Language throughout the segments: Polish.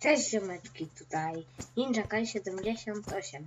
Cześć ziomeczki, tutaj Ninja Kai 78.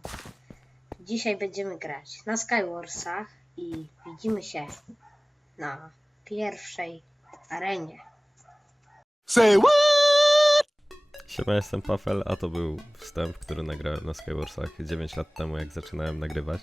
Dzisiaj będziemy grać na Skywarsach i widzimy się na pierwszej arenie. Say what? Siema, jestem Pafel, a to był wstęp, który nagrałem na Skywarsach 9 lat temu, jak zaczynałem nagrywać.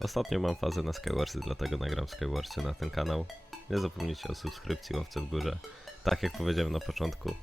Ostatnio mam fazę na Skywarsy, dlatego nagram Skywarsy na ten kanał. Nie zapomnijcie o subskrypcji łowcy w górze, tak jak powiedziałem na początku.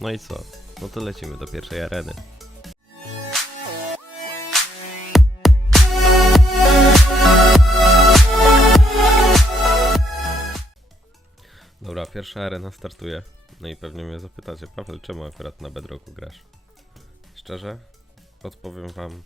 No i co? No to lecimy do pierwszej areny. Dobra, pierwsza arena startuje. No i pewnie mnie zapytacie, Paweł, czemu akurat na Bedrocku grasz? Szczerze, odpowiem wam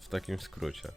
w takim skrócie.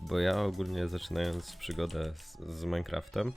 Bo ja ogólnie zaczynając przygodę z, z Minecraftem,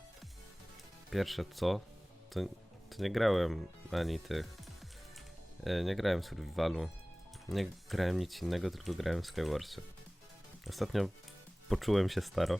pierwsze co, to, to nie grałem ani tych, nie grałem survivalu, nie grałem nic innego, tylko grałem w Skywarsy. Ostatnio poczułem się staro.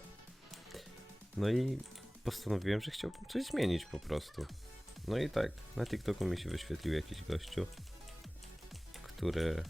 No i postanowiłem, że chciałbym coś zmienić po prostu. No i tak, na TikToku mi się wyświetlił jakiś gościu, który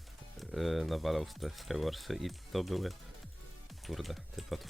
yy, nawalał te Skywarsy i to były... Kurde, typa tu.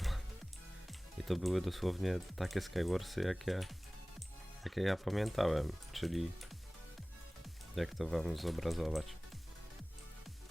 I to były dosłownie takie Skywarsy, jakie, jakie ja pamiętałem, czyli jak to wam zobrazować.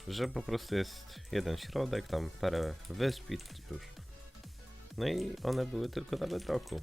Że po prostu jest jeden środek, tam parę wysp i już. No i one były tylko na bedrocku.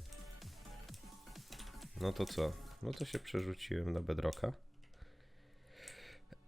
No to co? No to się przerzuciłem na Bedrocka.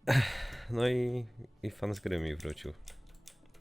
No i, i fan z gry mi wrócił.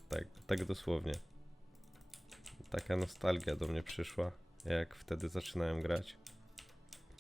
Tak, tak dosłownie. Taka nostalgia do mnie przyszła, jak wtedy zaczynałem grać.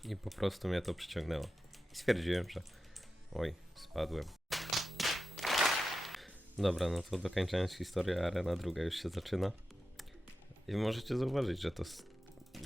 I po prostu mnie to przyciągnęło. I stwierdziłem, że oj, spadłem. Dobra, no to dokończając historię, arena druga już się zaczyna. I możecie zauważyć, że to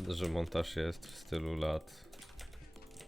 że montaż jest w stylu lat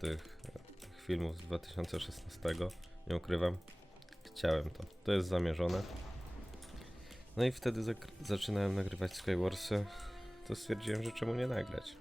tych, tych filmów z 2016. Nie ukrywam. Chciałem to. To jest zamierzone. No i wtedy zaczynałem nagrywać Skywarsy. To stwierdziłem, że czemu nie nagrać.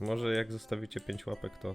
Może jak zostawicie 5 łapek, to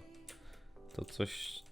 to coś.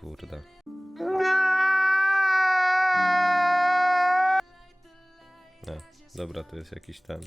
Kurde. Nie, dobra, to jest jakiś ten.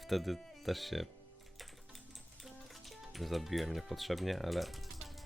Wtedy też się zabiłem niepotrzebnie, ale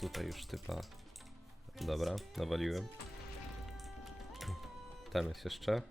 tutaj już typa. Dobra, nawaliłem. Tam jest jeszcze.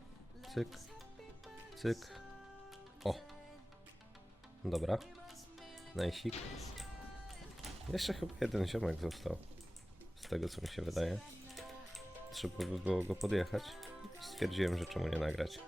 Cyk. Cyk. O. Dobra. Najsik. Jeszcze chyba jeden ziomek został. Z tego co mi się wydaje. Trzeba by było go podjechać. Stwierdziłem, że czemu nie nagrać.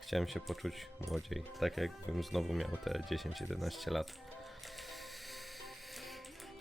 Chciałem się poczuć młodziej, tak jakbym znowu miał te 10-11 lat.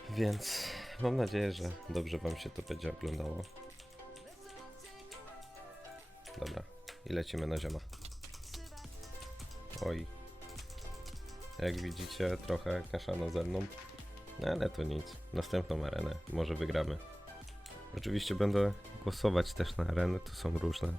Więc mam nadzieję, że dobrze Wam się to będzie oglądało. Dobra, i lecimy na zioma. Oj. Jak widzicie, trochę kaszano ze mną. No ale to nic. Następną arenę może wygramy. Oczywiście będę głosować też na areny, to są różne.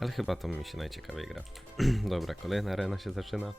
Ale chyba to mi się najciekawiej gra. Dobra, kolejna arena się zaczyna.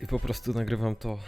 I po prostu nagrywam to,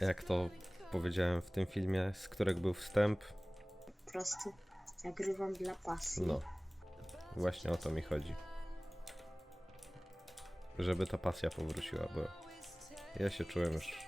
jak to powiedziałem w tym filmie, z którego był wstęp. Po prostu nagrywam dla pasji. No, właśnie o to mi chodzi. Żeby ta pasja powróciła, bo ja się czułem już,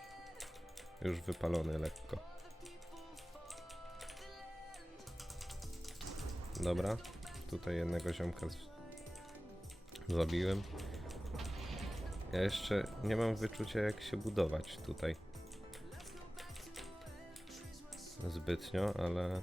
już wypalony lekko. Dobra, tutaj jednego ziomka z... zabiłem. Ja jeszcze nie mam wyczucia jak się budować tutaj. Zbytnio, ale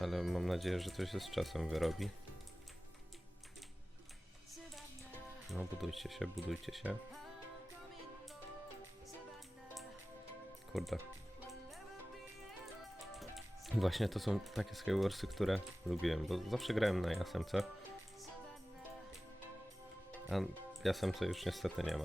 ale mam nadzieję, że to się z czasem wyrobi. No, budujcie się, budujcie się. Kurde. Właśnie to są takie Skywarsy, które lubiłem, bo zawsze grałem na Jasemce. A Jasemce już niestety nie ma.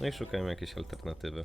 No i szukałem jakiejś alternatywy.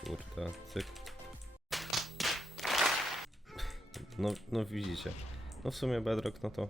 Kurde, cyk. No, no widzicie. No w sumie Bedrock, no to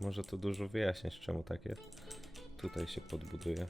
może to dużo wyjaśnić, czemu tak jest. Tutaj się podbuduje.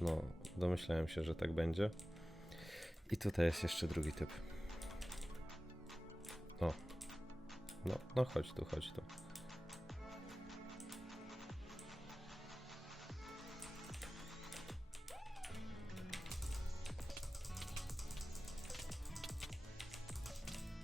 No, domyślałem się, że tak będzie. I tutaj jest jeszcze drugi typ. O. No, no chodź tu, chodź tu.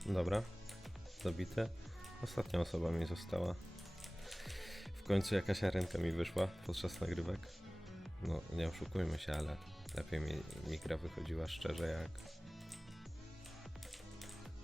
Dobra. Zabite. Ostatnia osoba mi została. W końcu jakaś arenka mi wyszła podczas nagrywek. No, nie oszukujmy się, ale lepiej mi, mi gra wychodziła szczerze jak...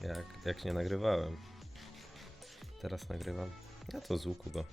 Jak, jak nie nagrywałem. Teraz nagrywam. Ja to z łuku go.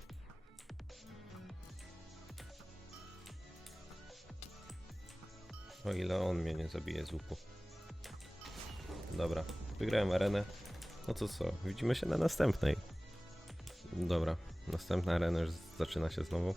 O ile on mnie nie zabije z łuku. Dobra, wygrałem arenę. No to co, widzimy się na następnej. Dobra, następna arena już zaczyna się znowu.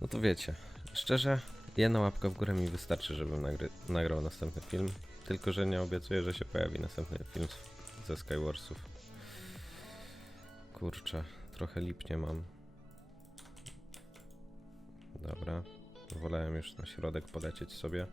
No to wiecie, szczerze, jedna łapka w górę mi wystarczy, żebym nagrał następny film. Tylko, że nie obiecuję, że się pojawi następny film ze Skywarsów. Kurczę, trochę lipnie mam. Dobra, wolałem już na środek polecieć sobie.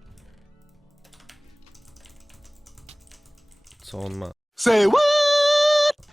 Co on ma? Say what?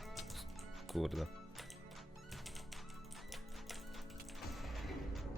Kurde.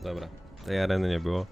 Dobra, tej areny nie było.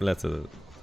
Lecę.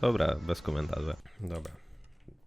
Dobra, bez komentarza. Dobra.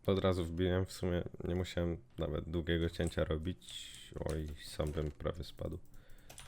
Od razu wbiłem, w sumie nie musiałem nawet długiego cięcia robić. Oj, sam bym prawie spadł.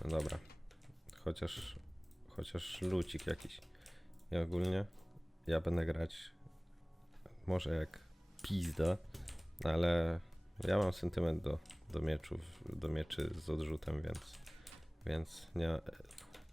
No dobra. Chociaż, chociaż lucik jakiś. I ogólnie ja będę grać może jak pizda, ale ja mam sentyment do, do mieczów, do mieczy z odrzutem, więc, więc nie,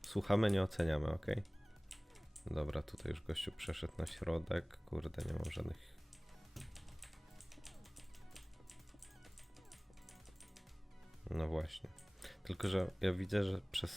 słuchamy, nie oceniamy, ok? Dobra, tutaj już gościu przeszedł na środek, kurde, nie mam żadnych... No właśnie. Tylko, że ja widzę, że przez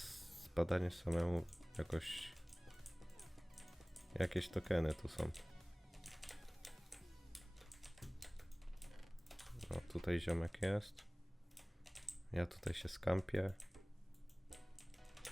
spadanie samemu jakoś... Jakieś tokeny tu są. O, tutaj ziomek jest. Ja tutaj się skampię.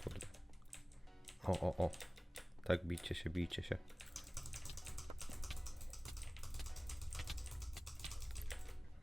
Kurde. O, o, o. Tak, bijcie się, bijcie się.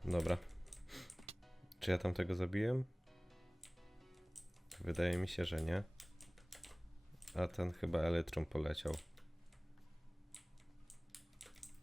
Dobra. Czy ja tam tego zabiłem? Wydaje mi się, że nie. A ten chyba elytrą poleciał.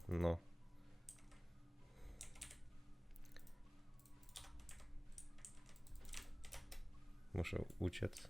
No. Muszę uciec.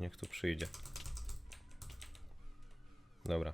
Niech tu przyjdzie. Dobra.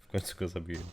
W końcu go zabiłem.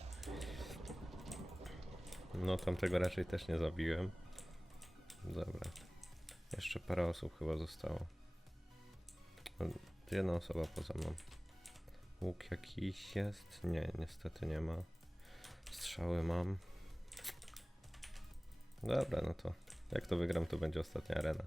No tamtego raczej też nie zabiłem. Dobra. Jeszcze parę osób chyba zostało. Jedna osoba poza mną. Łuk jakiś jest? Nie, niestety nie ma. Strzały mam. Dobra, no to jak to wygram, to będzie ostatnia arena.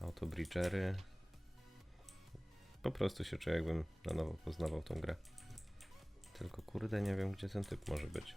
Autobridgery. Po prostu się czuję, jakbym na nowo poznawał tą grę. Tylko kurde, nie wiem, gdzie ten typ może być.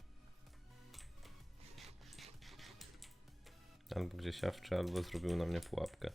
Albo gdzieś awczy, albo zrobił na mnie pułapkę.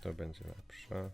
To będzie lepsze.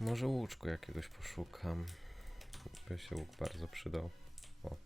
Może łuczku jakiegoś poszukam. By się łuk bardzo przydał. O,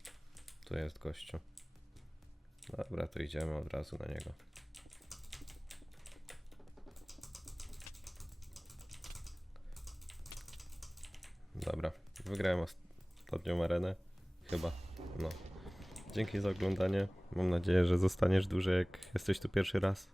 tu jest gościu. Dobra, to idziemy od razu na niego. Dobra, wygrałem ostatnią arenę. Chyba, no. Dzięki za oglądanie. Mam nadzieję, że zostaniesz dłużej, jak jesteś tu pierwszy raz.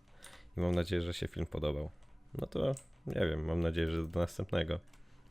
I mam nadzieję, że się film podobał. No to nie wiem, mam nadzieję, że do następnego.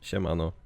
Siemano.